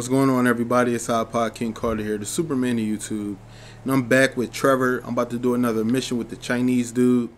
What's going on, everybody? It's iPod King Carter here, the Superman of YouTube. And I'm back with Trevor. I'm about to do another mission with the Chinese dude.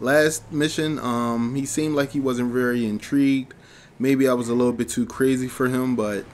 Last mission, um, he seemed like he wasn't very intrigued. Maybe I was a little bit too crazy for him, but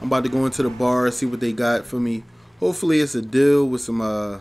I'm about to go into the bar, see what they got for me. Hopefully it's a deal with some uh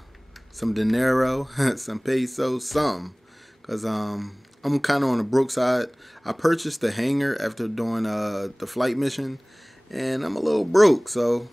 some dinero, some pesos, some. Cause um I'm kind of on the broke side. I purchased the hangar after doing uh the flight mission and I'm a little broke, so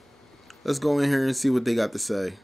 let's go in here and see what they got to say.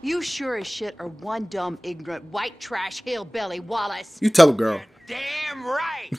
You sure as shit are one dumb, ignorant, white trash hillbilly, Wallace. You tell a girl. Damn right!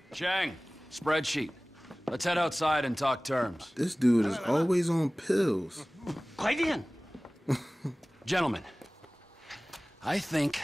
Cheng, spreadsheet. Let's head outside and talk terms. This dude is always on pills. Quite in. Gentlemen, I think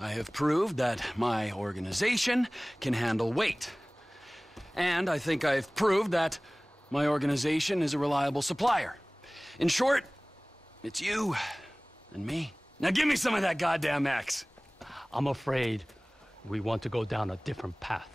I have proved that my organization can handle weight. And I think I've proved that my organization is a reliable supplier. In short, it's you and me. Now give me some of that goddamn axe. I'm afraid we want to go down a different path.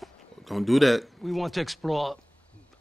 Don't do that. We want to explore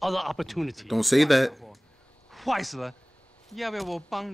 other opportunities. Don't say that.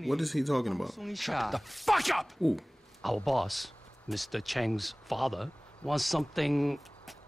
What is he talking about? Shut the fuck up! Ooh. Our boss, Mr. Cheng's father, wants something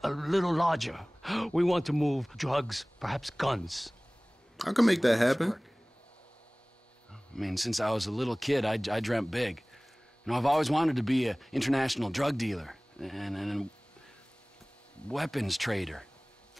a little larger. We want to move drugs, perhaps guns, I can make that happen. I mean, since I was a little kid, I, I dreamt big. You know, I've always wanted to be an international drug dealer and, and a weapons trader.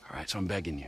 All right, so I'm begging you.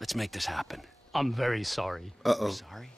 Let's make this happen. I'm very sorry. Uh-oh. Sorry?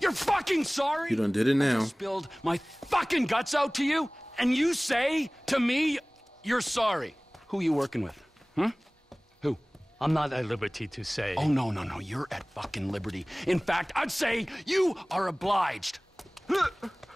You're fucking sorry? You done did it I now. just spilled my fucking guts out to you, and you say to me, you're sorry. Who you working with? Hmm? Who? I'm not at liberty to say. Oh, no, no, no. You're at fucking liberty. In fact, I'd say you are obliged.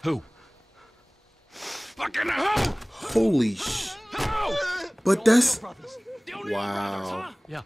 Who? Fucking who? Holy sh... Who? But that's... Wow. Yeah.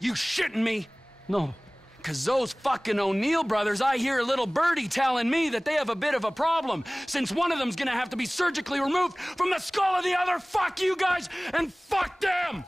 You shitting me? No. Cause those fucking O'Neill brothers, I hear a little birdie telling me that they have a bit of a problem, since one of them's gonna have to be surgically removed from the skull of the other. Fuck you guys and fuck them!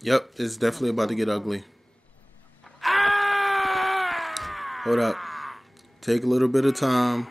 Yep, it's definitely about to get ugly. Ah! Hold up. Take a little bit of time.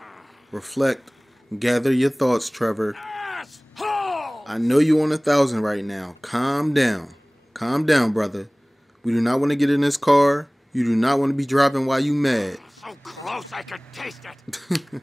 Reflect. Gather your thoughts, Trevor. Asshole! I know you on a thousand right now. Calm down. Calm down, brother. We do not want to get in this car. You do not want to be driving while you mad. So close I could taste it.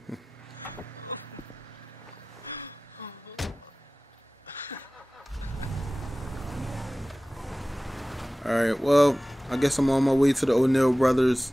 Alright, well, I guess I'm on my way to the O'Neill brothers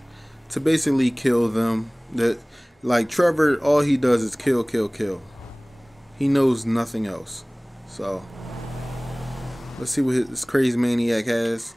to basically kill them. That like Trevor, all he does is kill, kill, kill. He knows nothing else. So let's see what his, this crazy maniac has.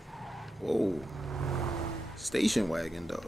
Whoa. Station wagon though.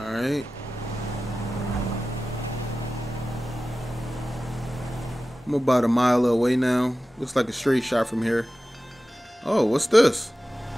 Alright. I'm about a mile away now. Looks like a straight shot from here. Oh, what's this?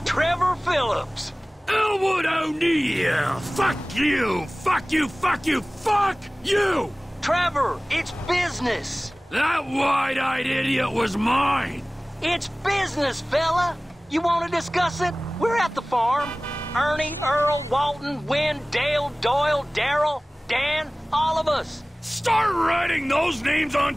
Trevor Phillips. Elwood O'Neill! Fuck you! Fuck you! Fuck you! Fuck you! Trevor, it's business. That wide-eyed idiot was mine! It's business, fella. You want to discuss it? We're at the farm. Ernie, Earl, Walton, Wynn, Dale, Doyle, Daryl, Dan, all of us. Start writing those names on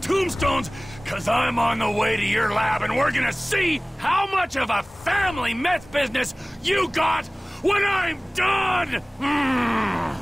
tombstones, cause I'm on the way to your lab and we're gonna see how much of a family meth business you got when I'm done! Mm.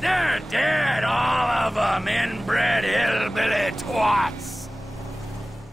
They're dead, all of them, inbred hillbilly twats!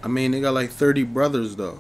I mean, they got like 30 brothers though.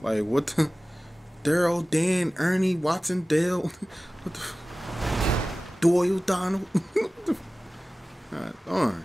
Like what the? Daryl, Dan, Ernie, Watson, Dale. What the? Doyle, Donald. God darn.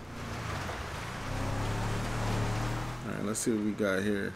Alright, let's see what we got here.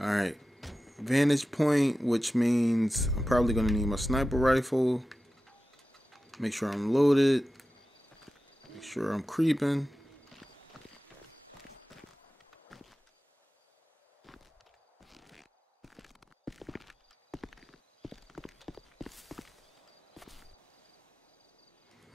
Alright. Vantage point, which means I'm probably going to need my sniper rifle. Make sure I'm loaded. Make sure I'm creeping.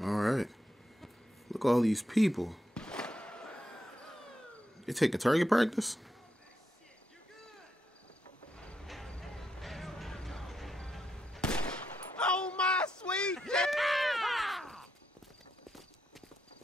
All right. Look at all these people. They taking target practice? Oh, my sweet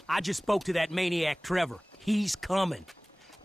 I just spoke to that maniac Trevor. He's coming.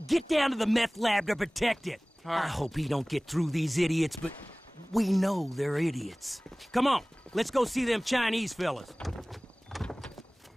Get down to the meth lab to protect it. I hope he don't get through these idiots, but we know they're idiots. Come on, let's go see them Chinese fellas.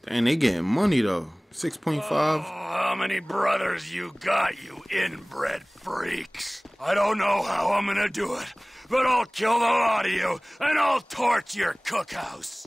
And they getting money though. 6.5. How many brothers you got, you inbred freaks? I don't know how I'm gonna do it, but I'll kill the lot of you, and I'll torch your cookhouse.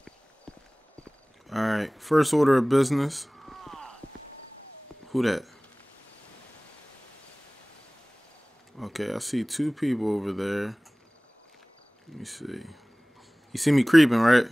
Alright, first order of business. Who that? Okay, I see two people over there. Let me see. You see me creeping, right?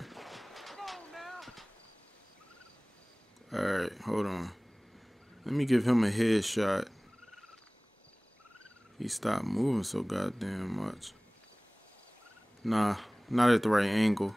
Alright, hold on. Let me give him a headshot. He stopped moving so goddamn much. Nah, not at the right angle.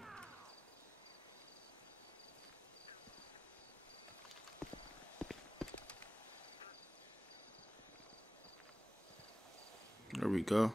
There we go.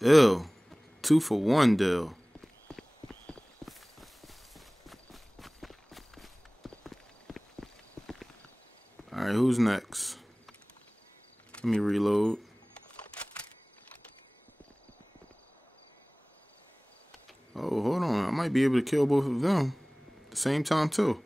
Ew. Two for one deal. Alright, who's next? Let me reload. Oh, hold on. I might be able to kill both of them at the same time, too.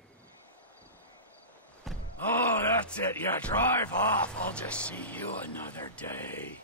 Oh, that's it. Yeah, drive off. I'll just see you another day.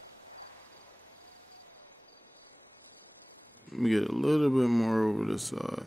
Let me get a little bit more over this side.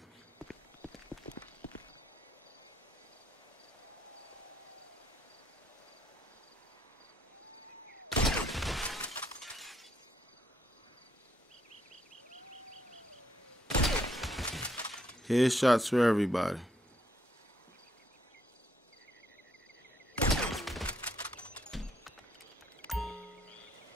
Headshots for everybody.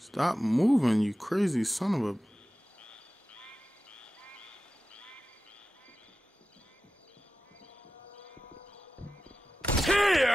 Stop moving, you crazy son of a. Here,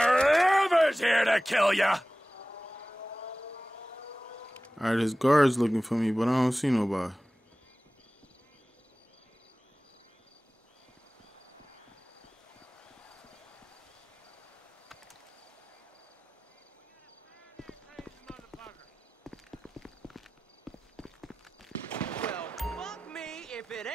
whoever's here to kill ya. Alright, his guard's looking for me, but I don't see nobody.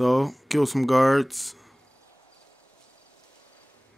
So, kill some guards.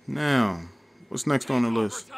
Now, what's next on the list?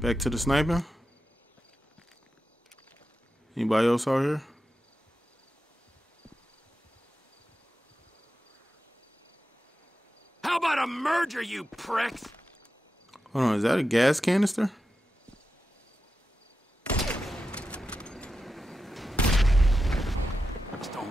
Back to the sniping? Anybody else out here? How about a merger, you pricks? Hold on, is that a gas canister?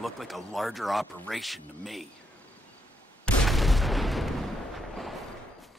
Look like a larger operation to me.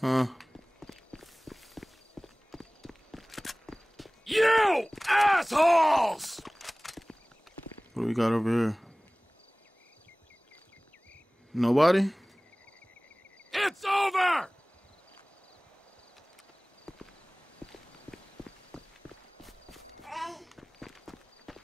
Huh? You assholes! What do we got over here? Nobody? It's over!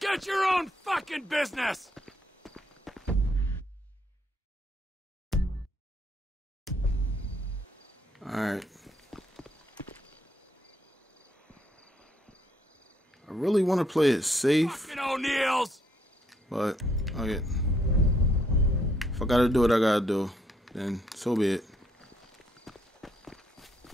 Get your own fucking business! Really want to play it safe, Fucking O'Neills! but okay. If I gotta do what I gotta do, then so be it.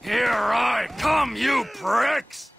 Here I come, you pricks!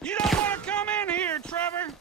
You don't want to come in here, Trevor.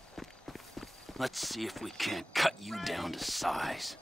Let's see if we can't cut you down to size.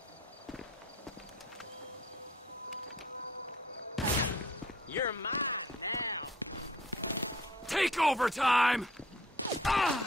You're mine now. Take over time! Ah!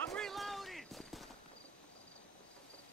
I'm reloading.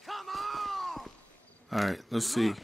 Come on. All right, let's see.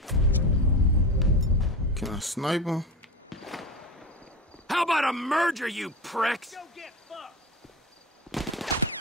Can I snipe him? How about a merger, you pricks? Go get fucked.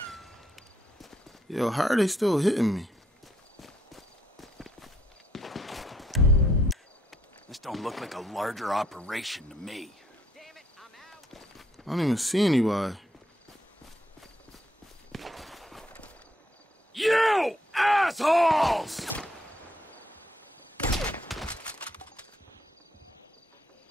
Yo, how are they still hitting me? This don't look like a larger operation to me. Damn it, I'm out. I don't even see anybody. You assholes!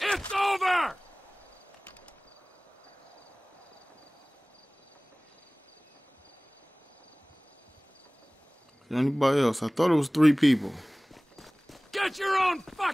It's over! Anybody else? I thought it was three people.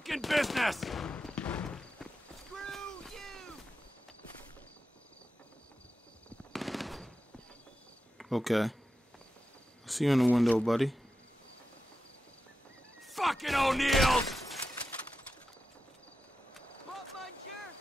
Get your fucking business! Screw you. Okay. See you in the window, buddy. Fucking O'Neills! Butt muncher.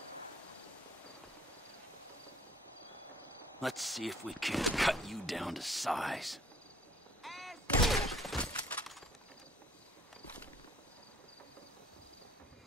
Let's see if we can't cut you down to size.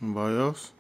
Anybody else?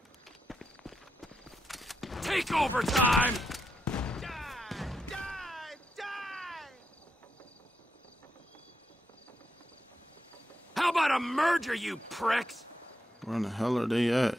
Take over time! Die, die, die. How about a merger, you pricks? Where in the hell are they at?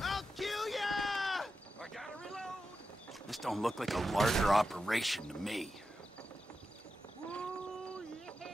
I'll kill ya. I gotta reload. This don't look like a larger operation to me. Ooh, yeah.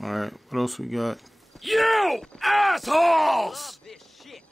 All right, what else we got? You assholes! Love this shit.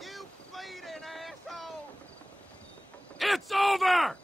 You bleeding asshole. It's over!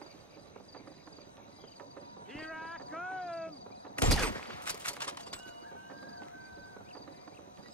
Here I come.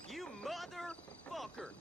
You motherfucker.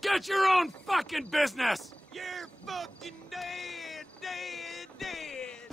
Get your own fucking business! You're fucking dead, dead, dead.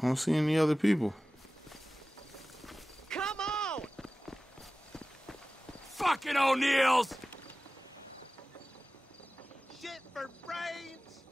I don't see any other people. Come on. Fucking O'Neills! Shit for brains.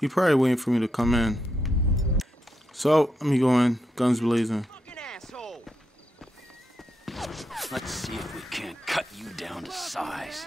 He probably waiting for me to come in. So let me go in, guns blazing. Fucking asshole. Let's see if we can't cut you down to size.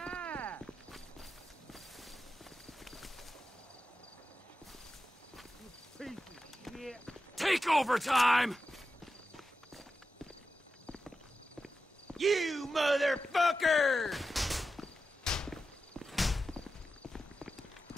Piece of shit. Take over time! You motherfucker!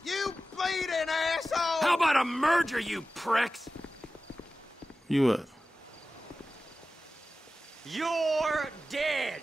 You bleeding asshole! How about a merger, you pricks? You what? You're dead!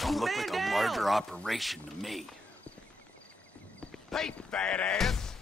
Don't look Man like a down. larger operation to me. Hey, fat ass!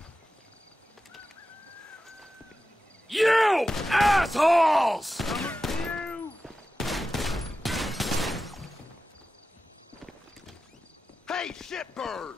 You assholes! You! Hey, shitbird!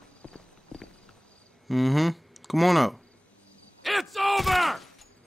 Mm-hmm. Come on out. It's over!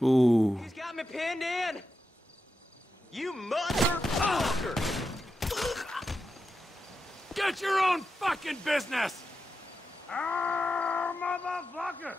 Ooh. He's got me pinned in! You motherfucker! Get your own fucking business! Oh, motherfucker!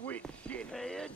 Dimwit shithead!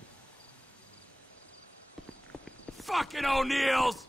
Fucking O'Neills!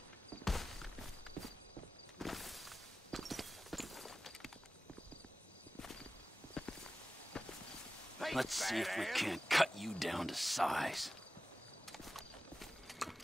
Let's see if we can't cut you down to size.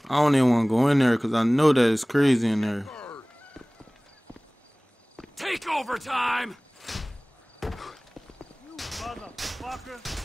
I don't even want to go in there because I know that it's crazy in there. Take over time! You motherfucker!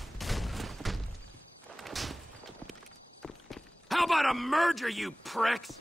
About a merger, you pricks?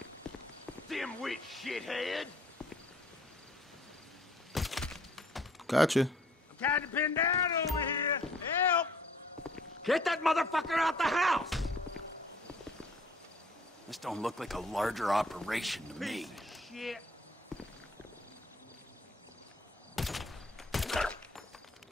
Dimwit shithead! Gotcha. I'm kind of pinned down over here. Help! Get that motherfucker out the house! This don't look like a larger operation to me. Shit.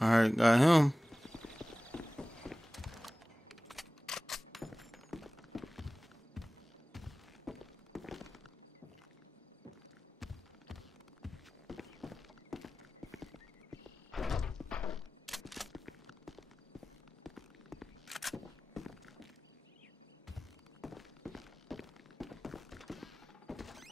Alright, got him.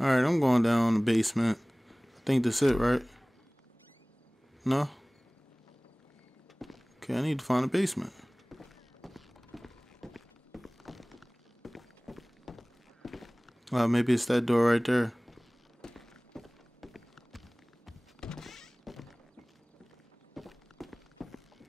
Alright, I'm going down the basement. I think that's it, right? No? Okay, I need to find a basement. Well, maybe it's that door right there.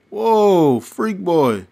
Whoa, freak boy.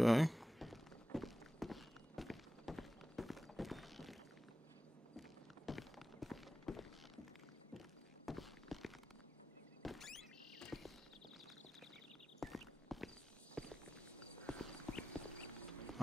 Okay.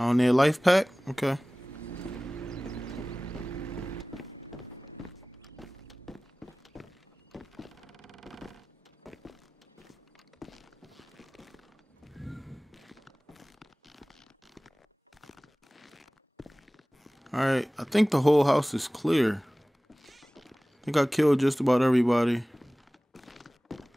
I don't need a life pack? Okay. Alright, I think the whole house is clear. I think I killed just about everybody.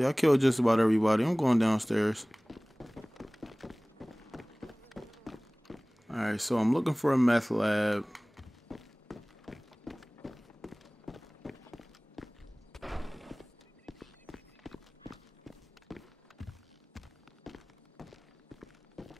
Yeah, I killed just about everybody. I'm going downstairs. Alright, so I'm looking for a meth lab.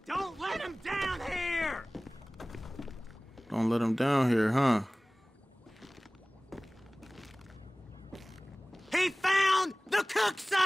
Don't let him down here! Don't let him down here, huh? He found the cook site!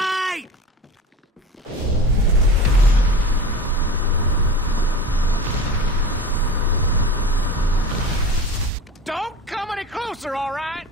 Don't come any closer, all right?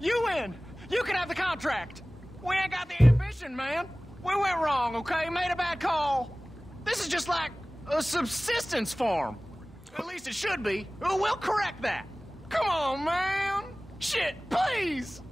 You win. You can have the contract. We ain't got the ambition, man. We went wrong, okay? Made a bad call. This is just like a subsistence farm. At least it should be. Oh, we'll correct that. Come on, man. Shit, please.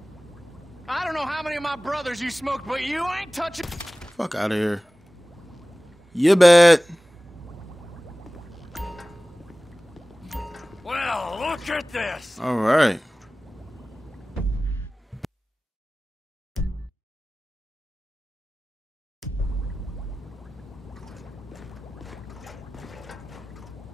I don't know how many of my brothers you smoked, but you ain't touching. Fuck out of here. You bet. Well, look at this! Alright.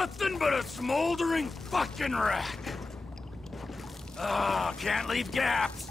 Nothing but a smoldering fucking wreck. Oh, can't leave gaps.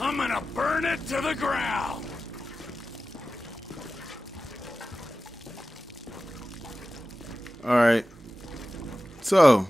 I'm gonna burn it to the ground. Alright. So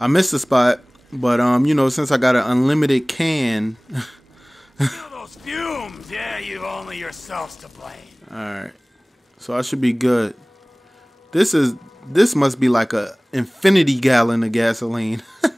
I missed a spot, but um, you know, since I got an unlimited can, Feel those fumes. Yeah, you've only yourselves to blame. alright. So I should be good. This is this must be like a infinity gallon of gasoline.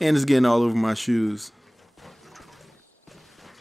and it's getting all over my shoes.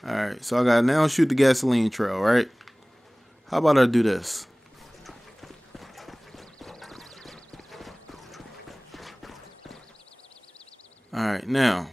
Alright, so I gotta now shoot the gasoline trail, right? How about I do this? All right, now.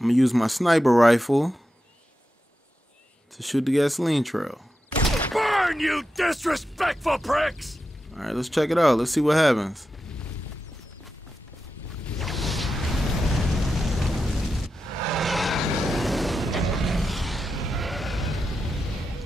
I'm gonna use my sniper rifle to shoot the gasoline trail. Burn, you disrespectful pricks! All right, let's check it out. Let's see what happens.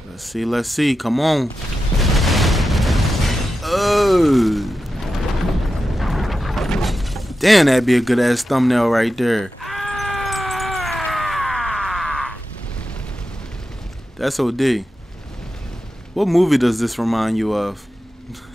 Let's see, let's see. Come on. Oh! Damn, that'd be a good ass thumbnail right there. That's OD. What movie does this remind you of?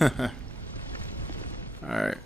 Alright.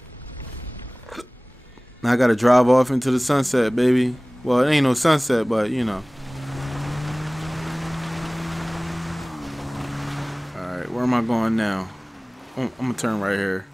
Now I gotta drive off into the sunset, baby. Well, it ain't no sunset, but you know. Alright, where am I going now? Oh, I'm, I'm gonna turn right here.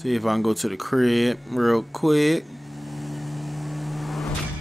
See if I can go to the crib real quick.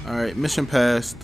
Alright, mission passed.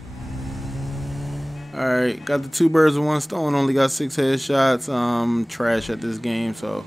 Alright, got the two birds with one stone. Only got six headshots. Um, trash at this game, so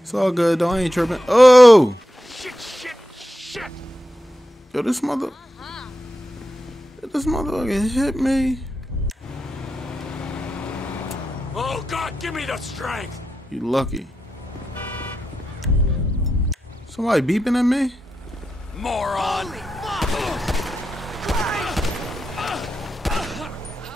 it's all good though. I ain't tripping. Oh! Shit, shit, shit! Yo, this mother. This motherfucker hit me. Oh, God, give me the strength! You lucky. Somebody beeping at me? Moron!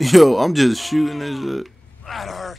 Yo, I'm just shooting this shit. That hurt.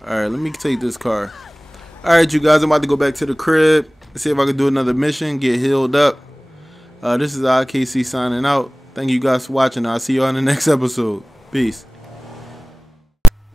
Alright, let me take this car. Alright, you guys, I'm about to go back to the crib. See if I can do another mission, get healed up. Uh, this is IKC signing out. Thank you guys for watching. I'll see you on the next episode. Peace.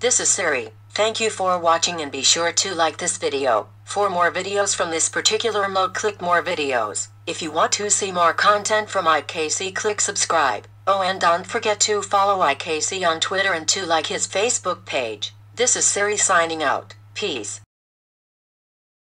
This is Siri. Thank you for watching and be sure to like this video. For more videos from this particular mode click more videos. If you want to see more content from IKC click subscribe. Oh and don't forget to follow IKC on Twitter and to like his Facebook page. This is Siri signing out. Peace.